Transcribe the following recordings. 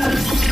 there.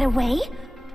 that away?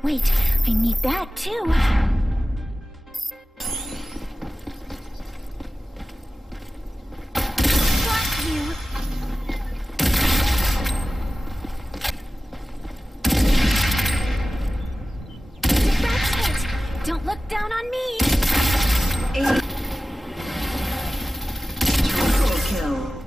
Wait, I need that too.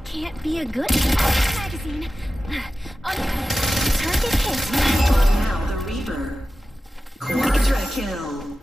Can't be a good magazine. Uh, oh. Perfect hit. Now the reaper. Quadra kill.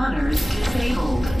Responders disabled.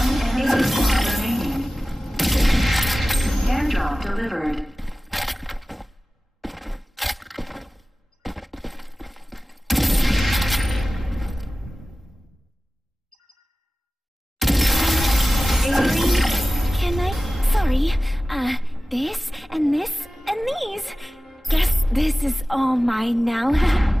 all mine now.